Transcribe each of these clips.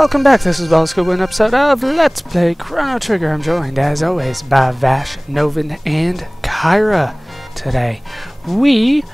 Welcome back, this is Baller Scuba an episode of Let's Play Chrono Trigger. I'm joined, as always, by Vash, Novin, and Kyra today. We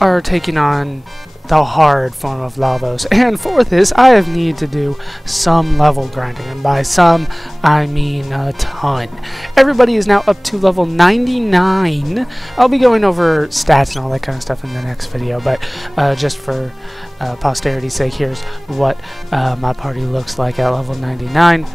are taking on the hard form of Lavos, and for this, I have need to do some level grinding, and by some, I mean a ton. Everybody is now up to level 99. I'll be going over stats and all that kind of stuff in the next video, but uh, just for uh, posterity's sake, here's what uh, my party looks like at level 99.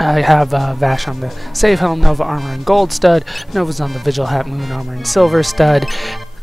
I have uh, Vash on the Safe Helm, Nova Armor, and Gold Stud. Nova's on the Vigil Hat, Moon Armor, and Silver Stud.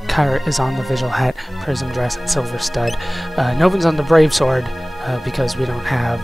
Kyra is on the Vigil Hat, Prism Dress, and Silver Stud. Uh, Novin's on the Brave Sword uh, because we don't have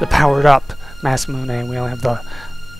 the powered up Masamune, we only have the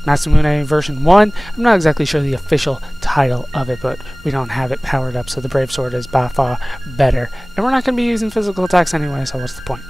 Masamune version 1. I'm not exactly sure the official title of it, but we don't have it powered up, so the Brave Sword is by far better. And we're not going to be using physical attacks anyway, so what's the point?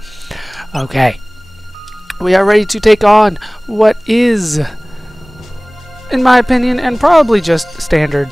Okay. We are ready to take on what is, in my opinion, and probably just standard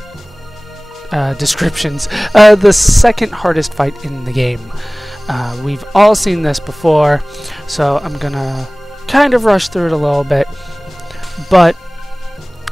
uh, descriptions, uh, the second hardest fight in the game. Uh, we've all seen this before, so I'm gonna kind of rush through it a little bit. But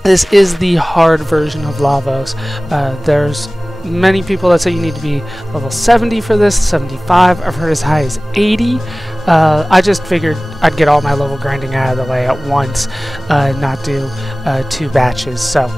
this is the hard version of Lavos. Uh, there's many people that say you need to be level 70 for this, 75. I've heard as high as 80. Uh, I just figured I'd get all my level grinding out of the way at once, uh, not do uh, two batches. So,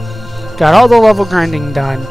got all the level grinding done,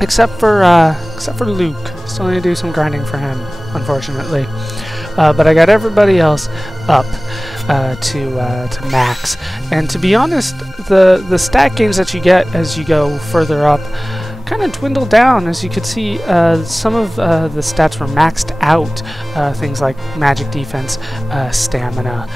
except for uh, except for Luke. Still need to do some grinding for him, unfortunately. Uh, but I got everybody else up uh, to uh, to max. And to be honest, the the stat gains that you get as you go further up kind of dwindle down. As you could see, uh, some of uh, the stats were maxed out. Uh, things like magic defense, stamina.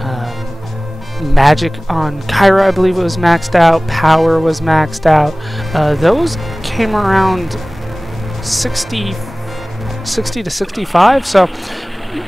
Um, magic on Kyra, I believe it was maxed out. Power was maxed out. those came around 60, 60 to 65. So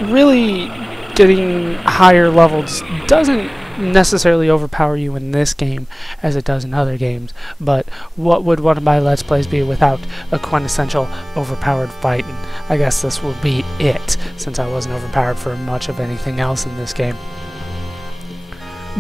really getting higher levels doesn't necessarily overpower you in this game as it does in other games, but what would one of my Let's Plays be without a quintessential overpowered fight? And I guess this will be it, since I wasn't overpowered for much of anything else in this game.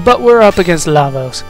But we're up against Lavos.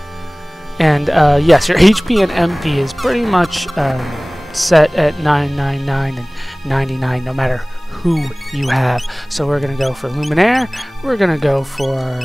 And uh, yes, your HP and MP is pretty much um, set at 999 and 99 no matter who you have. So we're going to go for Luminaire. We're going to go for...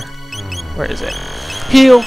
Where is it? Heal.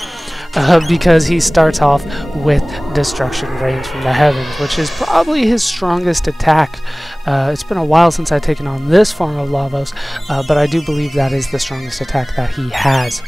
Uh, because he starts off with Destruction Rains from the Heavens, which is probably his strongest attack. Uh, it's been a while since I've taken on this form of Lavos, uh, but I do believe that is the strongest attack that he has.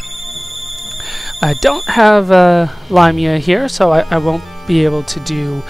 I don't have uh, Limia here, so I, I won't be able to do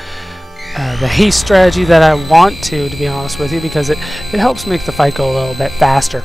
uh, the haste strategy that I want to, to be honest with you, because it, it helps make the fight go a little bit faster.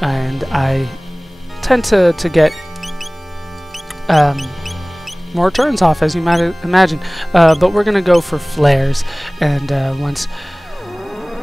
And I tend to, to get um, more turns off, as you might imagine. Uh, but we're going to go for flares, and uh, once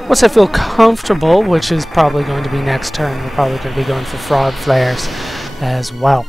once I feel comfortable, which is probably going to be next turn, we're probably going to be going for frog flares as well.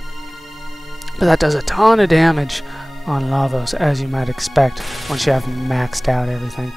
But that does a ton of damage on Lavos, as you might expect once you have maxed out everything.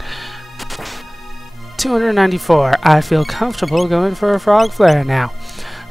294. I feel comfortable going for a Frog Flare now.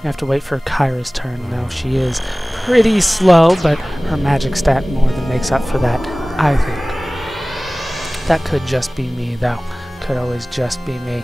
We have to wait for Kyra's turn, though. She is pretty slow, but her magic stat more than makes up for that, I think. That could just be me, though. Could always just be me.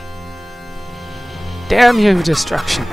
Damn you, Destruction!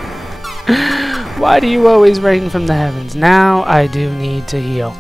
Why do you always rain from the heavens? Now I do need to heal.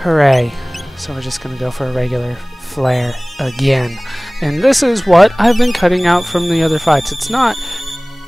Hooray. So we're just going to go for a regular flare again. And this is what I've been cutting out from the other fights. It's not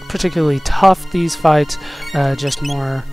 particularly tough, these fights, uh, just more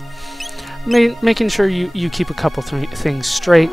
ma making sure you, you keep a couple th things straight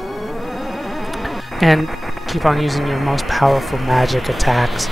and keep on using your most powerful magic attacks.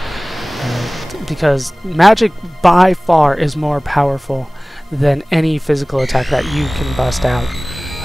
Uh, because magic by far is more powerful than any physical attack that you can bust out.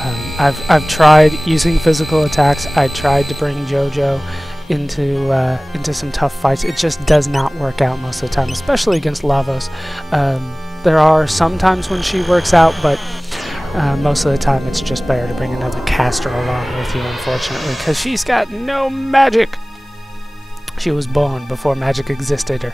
Um, I've, I've tried using physical attacks. I tried to bring JoJo into uh, into some tough fights. It just does not work out most of the time, especially against Lavos. Um, there are some times when she works out, but uh, most of the time it's just better to bring another caster along with you, unfortunately, because she's got no magic. She was born before magic existed, or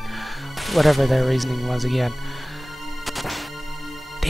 whatever their reasoning was again.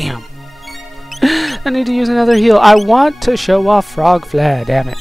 Damn. I need to use another heal. I want to show off Frog Flare, damn it.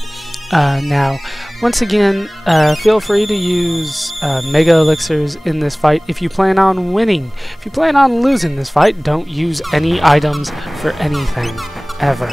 Uh, now, once again, uh, feel free to use uh, Mega Elixirs in this fight if you plan on winning. If you plan on losing this fight, don't use any items for anything, ever.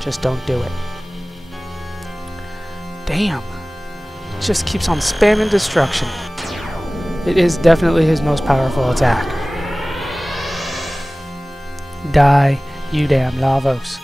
Just don't do it. Damn. Just keeps on spamming destruction. It is definitely his most powerful attack. Die, you damn Lavos.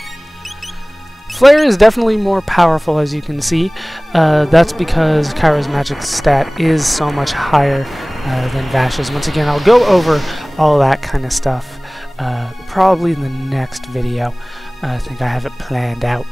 Flare is definitely more powerful, as you can see. Uh, that's because Kyra's magic stat is so much higher uh, than Vash's. Once again, I'll go over all that kind of stuff uh, probably in the next video. I think I have it planned out.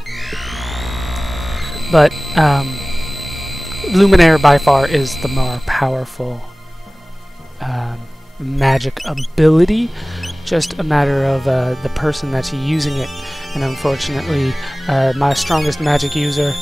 But um, Luminaire by far is the more powerful um, magic ability. Just a matter of uh, the person that's using it. And unfortunately, uh, my strongest magic user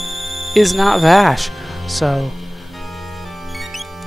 is not Vash. So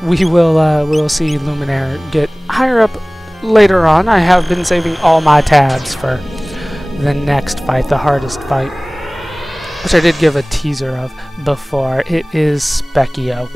we will uh, we'll see Luminaire get higher up later on. I have been saving all my tabs for the next fight, the hardest fight, which I did give a teaser of before. It is Spekkio.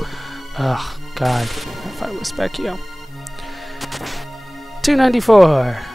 Ugh, God, if I was Spekkio. 294.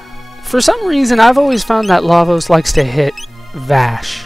For some reason, I've always found that Lavos likes to hit Vash.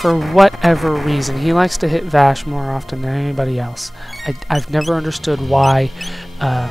For whatever reason, he likes to hit Vash more often than anybody else. I, have never understood why. Uh,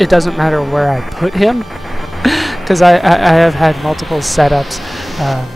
it doesn't matter where I put him, because I, I, I, have had multiple setups, um,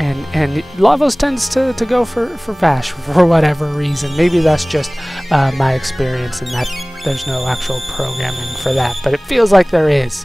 and and Lavos tends to, to go for, for Vash for whatever reason. Maybe that's just uh, my experience and that there's no actual programming for that, but it feels like there is.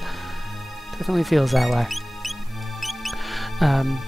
Definitely feels that way. Um,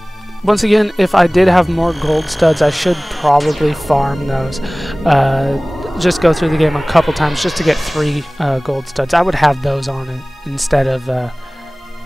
once again, if I did have more gold studs, I should probably farm those. Uh, just go through the game a couple times just to get three uh, gold studs. I would have those on instead of uh,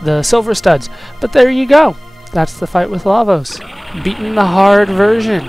the silver studs. But there you go. That's the fight with Lavos. Beating the hard version.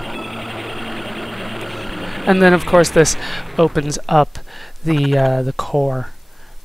And then, of course, this opens up the uh, the core.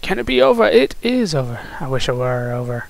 Can it be over? It is over. I wish it were over.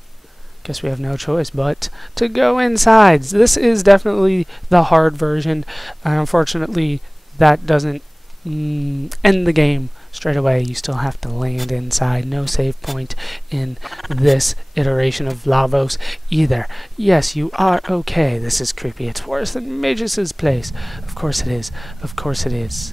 Guess we have no choice but to go inside. This is definitely the hard version. Uh, unfortunately, that doesn't mm, end the game straight away. You still have to land inside. No save point in this iteration of Lavos either. Yes, you are okay. This is creepy. It's worse than Magus's place. Of course it is. Of course it is.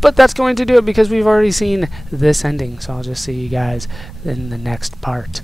But that's going to do it because we've already seen this ending, so I'll just see you guys in the next part.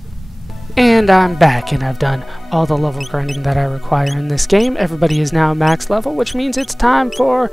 And I'm back, and I've done all the level grinding that I require in this game. Everybody is now max level, which means it's time for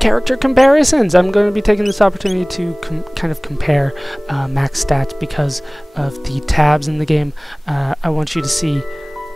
character comparisons. I'm going to be taking this opportunity to kind of compare uh, max stats because of the tabs in the game. Uh, I want you to see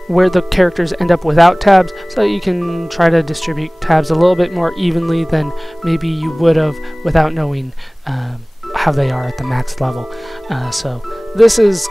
where the characters end up without tabs so that you can try to distribute tabs a little bit more evenly than maybe you would have without knowing um, how they are at the max level. Uh, so this is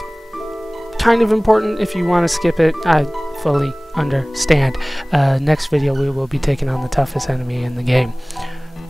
kind of important if you want to skip it. I fully understand. Uh, next video we will be taking on the toughest enemy in the game.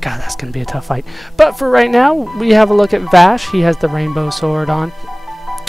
God, that's going to be a tough fight. But for right now, we have a look at Vash. He has the rainbow sword on.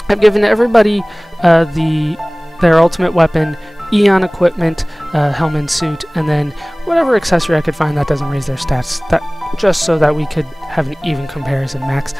I've given everybody uh, the their ultimate weapon, Eon equipment, uh, helmet suit, and then whatever accessory I could find that doesn't raise their stats. That just so that we could have an even comparison. Max.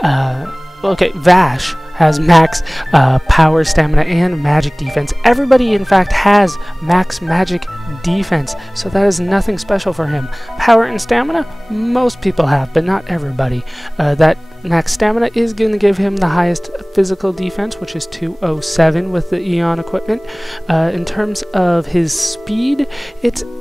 Uh, okay, Vash has max uh, power, stamina, and magic defense. Everybody, in fact, has max magic defense, so that is nothing special for him. Power and stamina, most people have, but not everybody. Uh, that max stamina is going to give him the highest physical defense, which is 207 with the Eon equipment. Uh, in terms of his speed, it's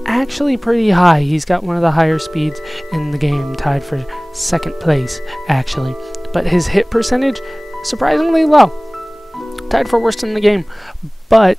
actually pretty high. He's got one of the higher speeds in the game, tied for second place, actually. But his hit percentage, surprisingly low. Tied for worst in the game. But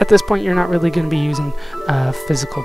at this point, you're not really going to be using uh, physical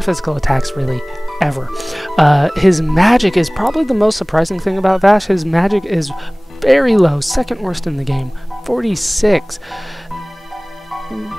physical attacks really ever. Uh, his magic is probably the most surprising thing about Vash. His magic is very low, second worst in the game, 46.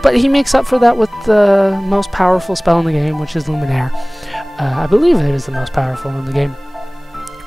But he makes up for that with the most powerful spell in the game, which is Luminaire. Uh, I believe it is the most powerful in the game.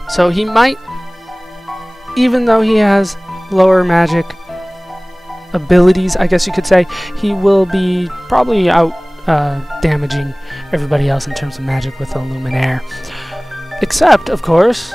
So he might even though he has lower magic, abilities, I guess you could say, he will be probably out uh, damaging everybody else in terms of magic with the Luminaire. Except, of course,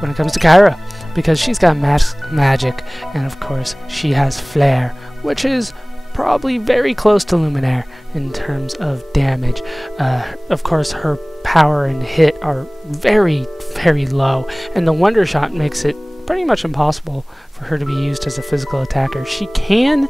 when it comes to Kyra, because she's got magic, and of course, she has Flare, which is probably very close to Luminaire in terms of damage. Uh, of course, her power and hit are very, very low, and the Wonder Shot makes it pretty much impossible for her to be used as a physical attacker. She can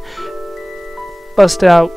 bust out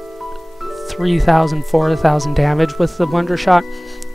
3,000, 4,000 damage with the Wonder Shot,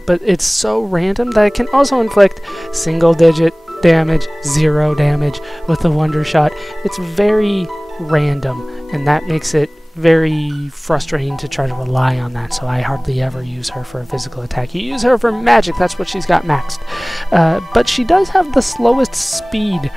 but it's so random that it can also inflict single digit damage, zero damage with the Wonder Shot. It's very random, and that makes it very frustrating to try to rely on that, so I hardly ever use her for a physical attack. You use her for magic, that's what she's got maxed. Uh, but she does have the slowest speed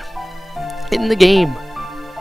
in the game.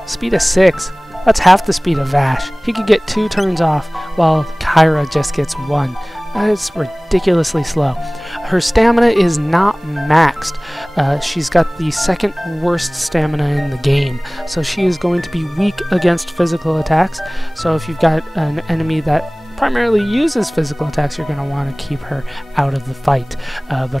Speed of 6. That's half the speed of Vash. He could get two turns off, while Kyra just gets one. That is ridiculously slow. Her stamina is not maxed. Uh, she's got the second worst stamina in the game, so she is going to be weak against physical attacks. So if you've got an enemy that primarily uses physical attacks, you're going to want to keep her out of the fight. Uh, but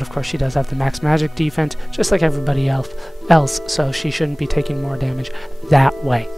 of course, she does have the max magic defense, just like everybody else, else, so she shouldn't be taking more damage that way.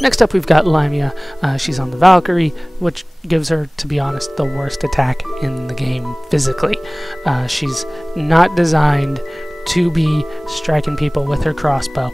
Next up, we've got Lamia. Uh, she's on the Valkyrie, which gives her, to be honest, the worst attack in the game physically. Uh, she's not designed to be striking people with her crossbow.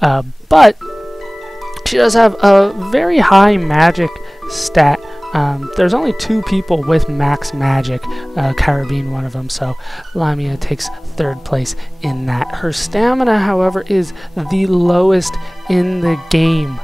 Uh, but she does have a very high magic stat um, there's only two people with max magic, uh, Kyra being one of them, so Lamia takes third place in that. Her stamina, however, is the lowest in the game.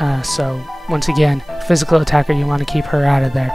Uh, so, once again, physical attacker, you want to keep her out of there.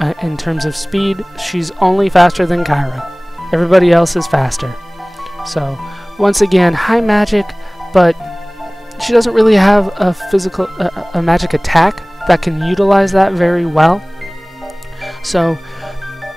Uh, in terms of speed, she's only faster than Kyra. Everybody else is faster. So, once again, high magic, but she doesn't really have a physical, uh, a magic attack that can utilize that very well. So,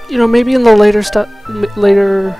you know, maybe in the later stuff, later,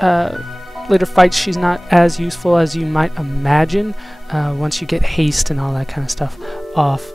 uh, later fights, she's not as useful as you might imagine. Uh, once you get haste and all that kind of stuff off,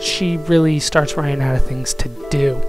she really starts running out of things to do.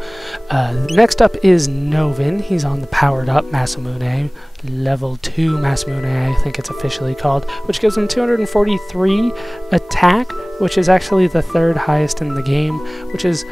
Uh, next up is Novin. He's on the powered up Masamune, level 2 Masamune, I think it's officially called, which gives him 243 attack, which is actually the third highest in the game, which is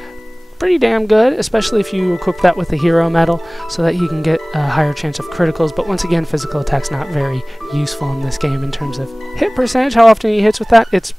pretty damn good, especially if you equip that with the hero medal so that he can get a higher chance of criticals. But once again, physical attack's not very useful in this game in terms of hit percentage, how often he hits with that. It's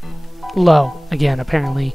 low. Again, apparently,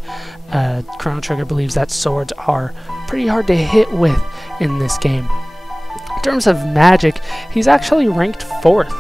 uh, Chrono Trigger believes that swords are pretty hard to hit with in this game. In terms of magic, he's actually ranked fourth.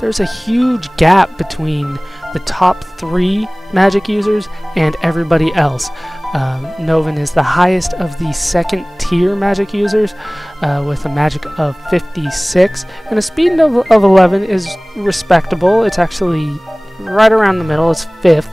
There's a huge gap between the top three magic users and everybody else. Um, Novin is the highest of the second tier magic users uh, with a magic of 56 and a speed of, of 11 is respectable. It's actually right around the middle. It's fifth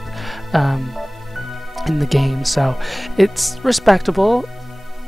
um, in the game, so it's respectable.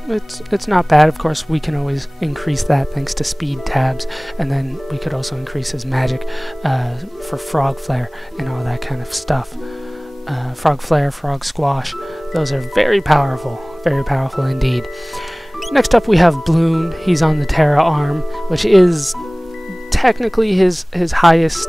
It's it's not bad. Of course, we can always increase that thanks to speed tabs, and then we could also increase his magic uh, for frog flare and all that kind of stuff. Uh, frog flare, frog squash, those are very powerful, very powerful indeed. Next up, we have Bloon. He's on the Terra arm, which is technically his his highest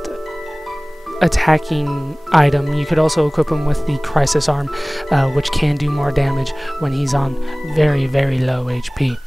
attacking item. You could also equip him with the Crisis Arm, uh, which can do more damage when he's on very, very low HP.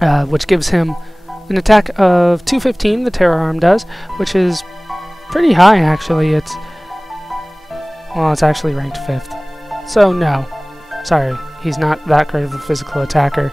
Uh, which gives him an attack of 215, the Terra Arm does, which is pretty high actually. It's, well, it's actually ranked 5th. So, no. Sorry, he's not that great of a physical attacker.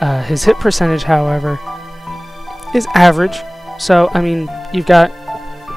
Uh, his hit percentage, however, is average. So, I mean, you've got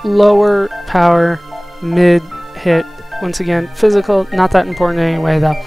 lower power, mid hit. Once again, physical, not that important anyway, though.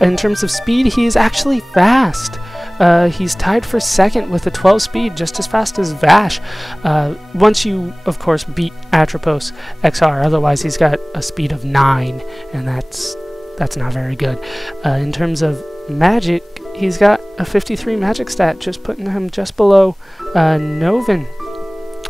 In terms of speed, he's actually fast. Uh, he's tied for second with a 12 speed, just as fast as Vash. Uh, once you, of course, beat Atropos XR, otherwise he's got a speed of 9, and that's that's not very good. Uh, in terms of magic, he's got a 53 magic stat, just putting him just below uh, Novin.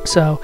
So,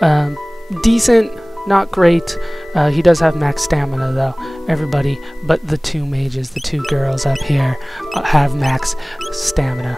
um, decent, not great. Uh, he does have max stamina though. Everybody but the two mages, the two girls up here, uh, have max stamina.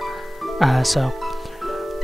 Uh, so,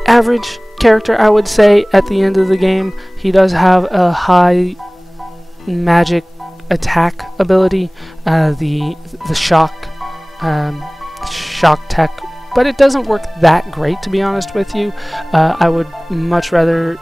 average character, I would say, at the end of the game. He does have a high magic attack ability, uh, the the shock um, shock tech, but it doesn't work that great to be honest with you. Uh, I would much rather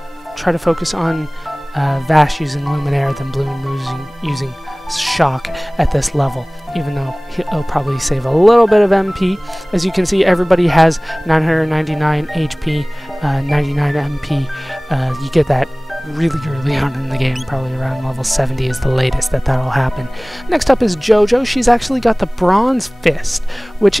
try to focus on uh, Vash using Luminaire than Bloom using using shock at this level, even though he'll probably save a little bit of MP. As you can see, everybody has 999 HP, uh, 99 MP. Uh, you get that really early on in the game, probably around level 70 is the latest that that'll happen. Next up is Jojo. She's actually got the Bronze Fist, which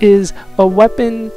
is a weapon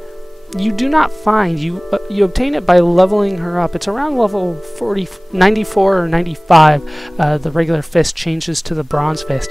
you do not find. You uh, you obtain it by leveling her up. It's around level 40, 94 or 95. Uh, the regular fist changes to the Bronze Fist.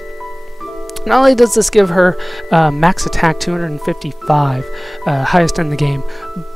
Not only does this give her uh, max attack 255, uh, highest in the game,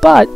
but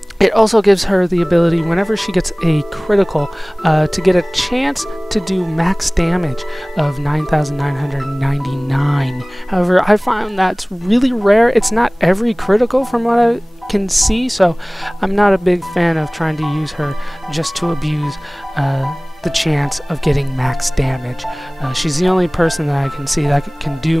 it also gives her the ability, whenever she gets a critical, uh, to get a chance to do max damage of 9,999. However, I found that's really rare. It's not every critical from what I can see, so I'm not a big fan of trying to use her just to abuse uh, the chance of getting max damage. Uh, she's the only person that I can see that can do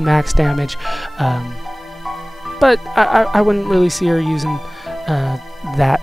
max damage, um, but I, I, I, wouldn't really see her using uh, that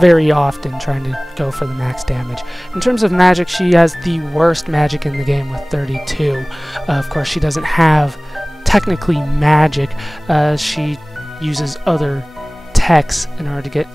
very often trying to go for the max damage. In terms of magic, she has the worst magic in the game with 32. Uh, of course, she doesn't have technically magic. Uh, she uses other techs in order to get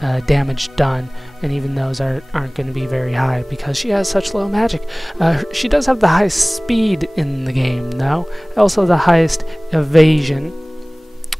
uh, damage done, and even those are, aren't going to be very high because she has such low magic. Uh, she does have the highest speed in the game, though, also the highest evasion.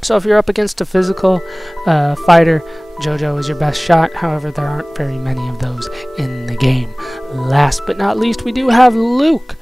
So if you're up against a physical uh, fighter, Jojo is your best shot. However, there aren't very many of those in the game. Last but not least, we do have Luke.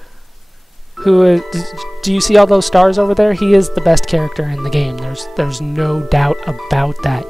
Who is, do you see all those stars over there? He is the best character in the game. There's there's no doubt about that.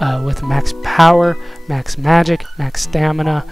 Uh, with max power, max magic, max stamina,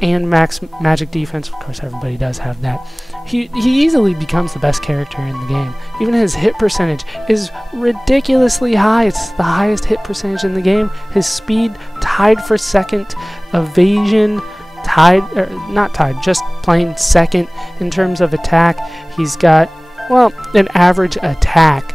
and max magic defense. Of course, everybody does have that. He, he easily becomes the best character in the game. Even his hit percentage is ridiculously high. It's the highest hit percentage in the game. His speed tied for second. Evasion tied, er, not tied, just plain second in terms of attack. He's got, well, an average attack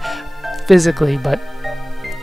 physically, but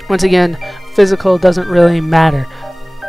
once again, physical doesn't really matter.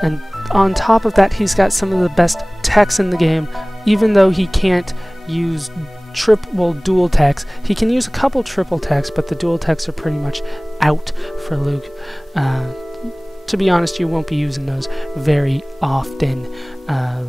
And on top of that, he's got some of the best techs in the game, even though he can't use triple dual techs. He can use a couple triple techs, but the dual techs are pretty much out for Luke. Uh, to be honest, you won't be using those very often. Uh,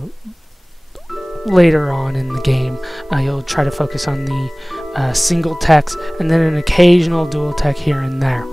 later on in the game, uh, you'll try to focus on the uh, single techs and then an occasional dual tech here and there.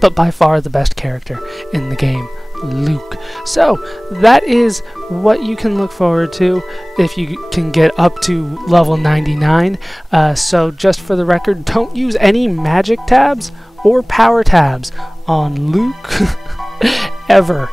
But by far the best character in the game. Luke. So, that is what you can look forward to if you can get up to level 99. Uh, so, just for the record, don't use any magic tabs or power tabs on Luke ever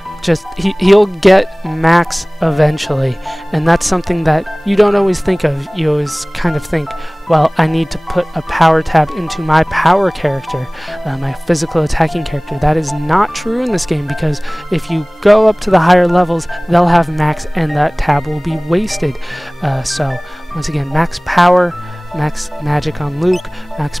just he, he'll get max eventually. And that's something that you don't always think of. You always kind of think well i need to put a power tab into my power character uh, my physical attacking character. That is not true in this game because if you go up to the higher levels they'll have max and that tab will be wasted. Uh, so once again max power max magic on luke max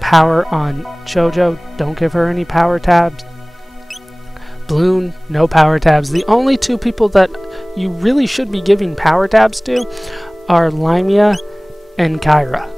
power on jojo. Don't give her any power tabs Bloom, no power tabs. The only two people that you really should be giving power tabs to are Limia and Kyra.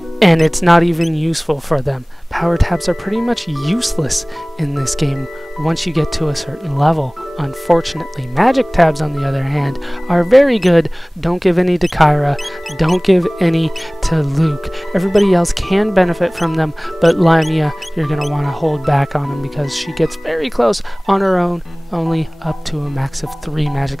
And it's not even useful for them. Power tabs are pretty much useless in this game once you get to a certain level. Unfortunately, magic tabs, on the other hand, are very good. Don't give any to Kyra. Don't give any to Luke. Everybody else can benefit from them, but Limia, you're going to want to hold back on them because she gets very close on her own, only up to a max of three magic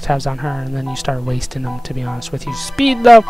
tabs on her, and then you start wasting them, to be honest with you. Speed, though,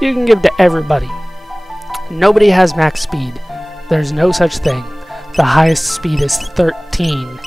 you can give to everybody. Nobody has max speed. There's no such thing. The highest speed is 13.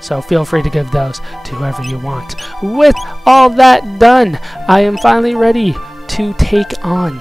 So feel free to give those to whoever you want. With all that done, I am finally ready to take on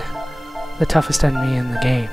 the toughest enemy in the game.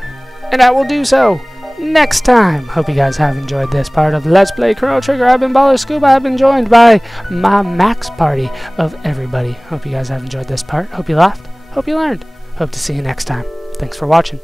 And I will do so next time. Hope you guys have enjoyed this part of Let's Play Chrono Trigger. I've been Baller Scuba. I've been joined by my max party of everybody. Hope you guys have enjoyed this part. Hope you laughed. Hope you learned. Hope to see you next time. Thanks for watching.